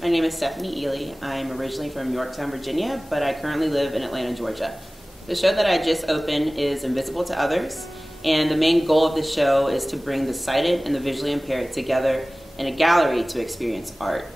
My name is Stephanie Eley. I'm originally from Yorktown, Virginia, but I currently live in Atlanta, Georgia. The show that I just opened is Invisible to Others, and the main goal of the show is to bring the sighted and the visually impaired together in a gallery to experience art.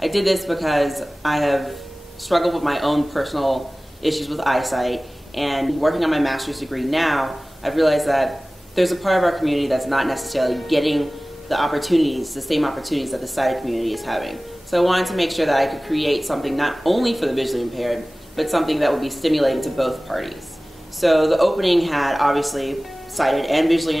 I did this because I have struggled with my own personal issues with eyesight, and working on my master's degree now, I've realized that there's a part of our community that's not necessarily getting the opportunities, the same opportunities that the sighted community is having. So I wanted to make sure that I could create something not only for the visually impaired, but something that would be stimulating to both parties. So the opening had obviously sighted and visually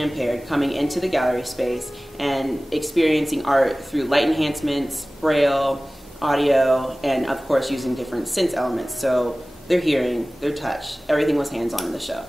impaired coming into the gallery space and experiencing art through light enhancements, braille, audio, and of course using different sense elements. So their hearing, their touch, everything was hands-on in the show.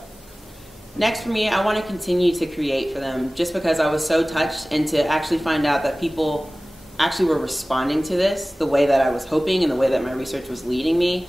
Next for me, I want to continue to create for them just because I was so touched and to actually find out that people actually were responding to this the way that I was hoping and the way that my research was leading me.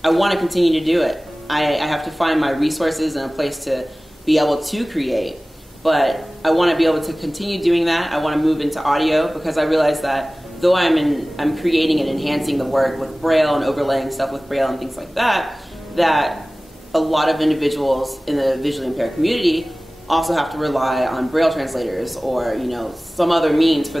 I want to continue to do it. I, I have to find my resources and a place to be able to create. But I want to be able to continue doing that. I want to move into audio because I realize that though I'm in, I'm creating and enhancing the work with Braille and overlaying stuff with Braille and things like that, that a lot of individuals in the visually impaired community also have to rely on braille translators or you know some other means for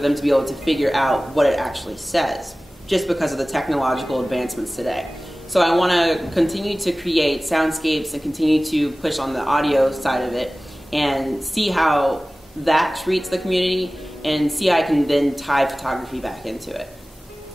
them to be able to figure out what it actually says just because of the technological advancements today. So i want to continue to create soundscapes and continue to push on the audio side of it and see how that treats the community and see how i can then tie photography back into it.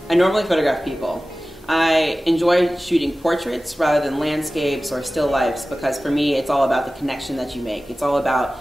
I normally photograph people I enjoy shooting portraits rather than landscapes or still lifes because for me it's all about the connection that you make. It's all about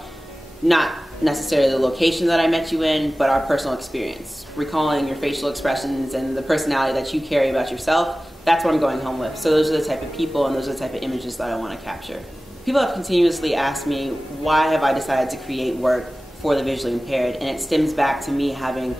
not necessarily the location that I met you in, but our personal experience. Recalling your facial expressions and the personality that you carry about yourself, that's what I'm going home with. So those are the type of people and those are the type of images that I want to capture. People have continuously asked me, why have I decided to create work for the visually impaired? And it stems back to me having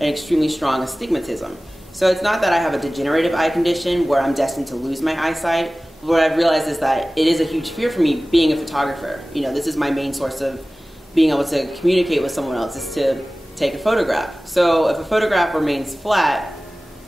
an extremely strong astigmatism. So it's not that I have a degenerative eye condition where I'm destined to lose my eyesight. What I've realized is that it is a huge fear for me being a photographer. You know, this is my main source of being able to communicate with someone else is to take a photograph. So if a photograph remains flat,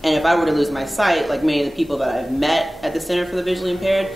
and if I were to lose my sight, like many of the people that I've met at the Center for the Visually Impaired,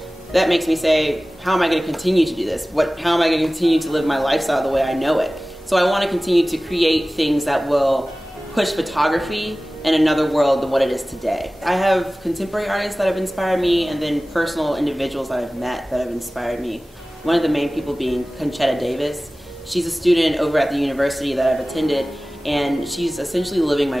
that makes me say, how am I going to continue to do this? What, how am I going to continue to live my lifestyle the way I know it? So I want to continue to create things that will push photography in another world than what it is today. I have contemporary artists that have inspired me and then personal individuals that I've met that have inspired me. One of the main people being Conchetta Davis. She's a student over at the university that I've attended and she's essentially living my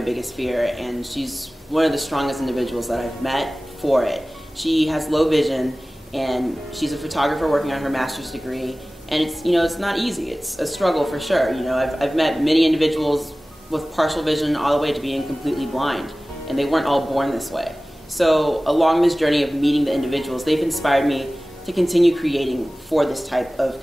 biggest fear and she's one of the strongest individuals that I've met for it. She has low vision and she's a photographer working on her master's degree and it's you know it's not easy it's a struggle for sure you know I've, I've met many individuals with partial vision all the way to being completely blind. And they weren't all born this way. So along this journey of meeting the individuals, they've inspired me to continue creating for this type of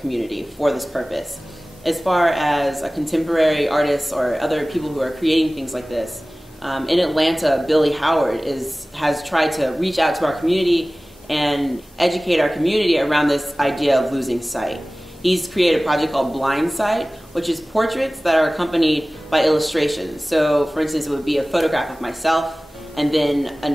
community, for this purpose. As far as a contemporary artists or other people who are creating things like this, um, in Atlanta, Billy Howard is, has tried to reach out to our community and educate our community around this idea of losing sight. He's created a project called Blind Sight, which is portraits that are accompanied by illustrations. So for instance, it would be a photograph of myself and then an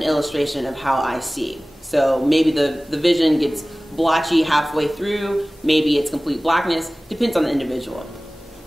illustration of how I see. So maybe the, the vision gets blotchy halfway through, maybe it's complete blackness, depends on the individual.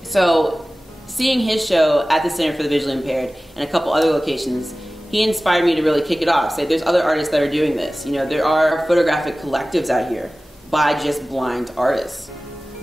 So seeing his show at the Center for the Visually Impaired and a couple other locations, he inspired me to really kick it off. Say there's other artists that are doing this. You know, there are photographic collectives out here by just blind artists.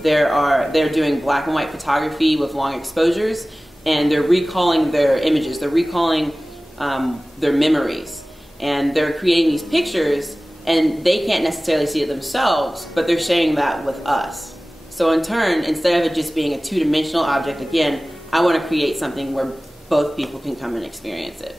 There are they're doing black and white photography with long exposures and they're recalling their images, they're recalling um, their memories, and they're creating these pictures, and they can't necessarily see it themselves, but they're sharing that with us. So in turn, instead of it just being a two-dimensional object, again, I want to create something where both people can come and experience it.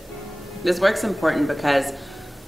This work's important because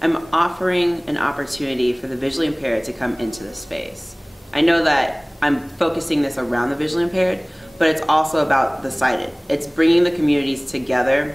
I'm offering an opportunity for the visually impaired to come into the space. I know that I'm focusing this around the visually impaired, but it's also about the sighted. It's bringing the communities together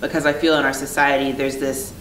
because I feel in our society there's this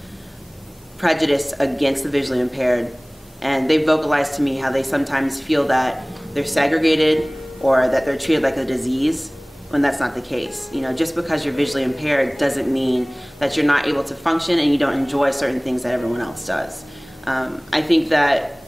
prejudice against the visually impaired and they vocalize to me how they sometimes feel that they're segregated or that they're treated like a disease when that's not the case. You know, just because you're visually impaired doesn't mean that you're not able to function and you don't enjoy certain things that everyone else does. Um, I think that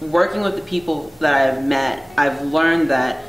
working with the people that I've met, I've learned that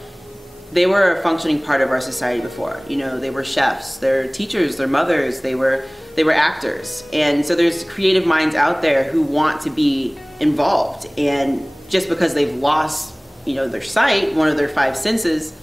they were a functioning part of our society before. You know, they were chefs, they're teachers, they're mothers, they were they were actors. And so there's creative minds out there who want to be involved and just because they've lost, you know, their sight, one of their five senses,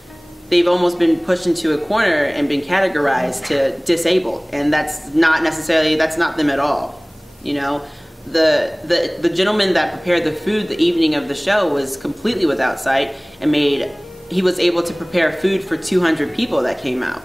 they've almost been pushed into a corner and been categorized to disabled. And that's not necessarily that's not them at all. You know, the, the, the gentleman that prepared the food the evening of the show was completely without sight and made, he was able to prepare food for 200 people that came out.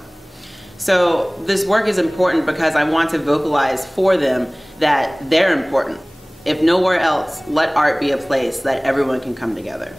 So this work is important because I want to vocalize for them that they're important. If nowhere else, let art be a place that everyone can come together.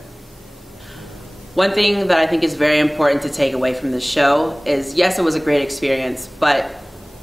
One thing that I think is very important to take away from this show is yes, it was a great experience, but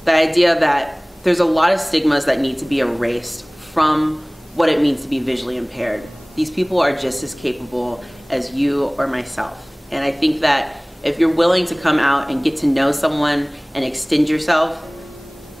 the idea that there's a lot of stigmas that need to be erased from what it means to be visually impaired. These people are just as capable as you or myself. And I think that if you're willing to come out and get to know someone and extend yourself,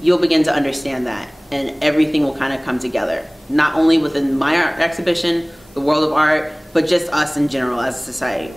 you'll begin to understand that and everything will kind of come together. Not only within my art exhibition, the world of art, but just us in general as a society.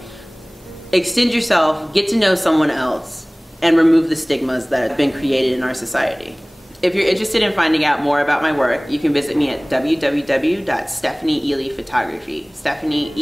Extend yourself, get to know someone else, and remove the stigmas that have been created in our society. If you're interested in finding out more about my work, you can visit me at www.stephanieeleyphotography, Stephanie.